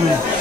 음.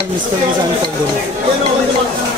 का मिस के सामने कर दूँगा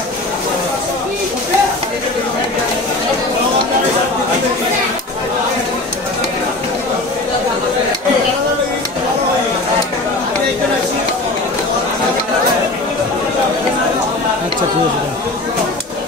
अच्छा ठीक है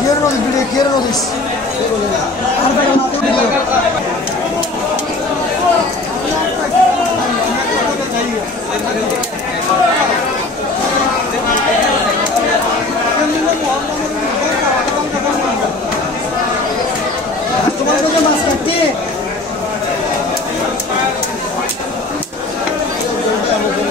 Quiero los, quiero los. Ahora,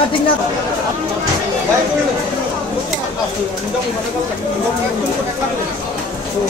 Dumating na. So,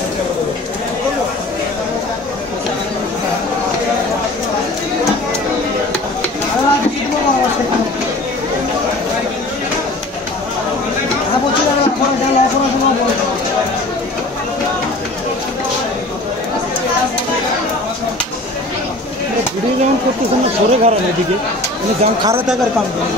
video যেমন করতেছেন না সরে খারান এদিকে। মানে জাম খারে থাকার কাম করেন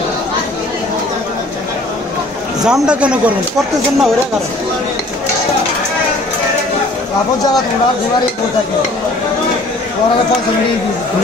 জামটা কেন করবেন? করতেছেন না ওরা পয়সা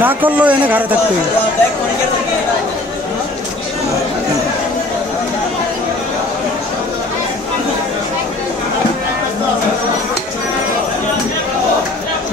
না করলেও এনে ঘরে থাকতে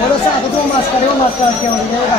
我说：“啥？我都骂他，你们骂他，叫我们大家来。”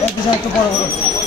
哎，不讲这个了。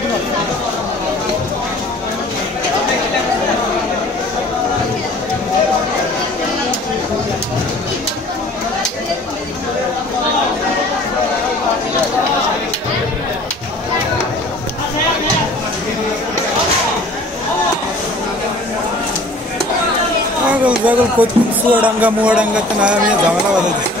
जगल जगल कोथिंब सोडंगा मोडंगा तर नाही झाला बघायचं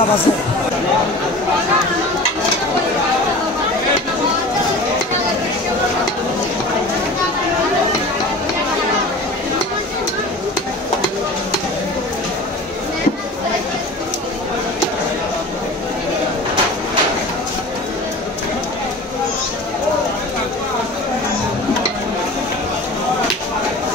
Lava Zero.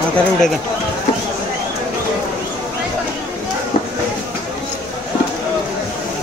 মাথাটা উঠে দেন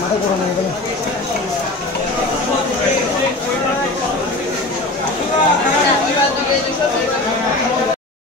মাথা করো না এগুলো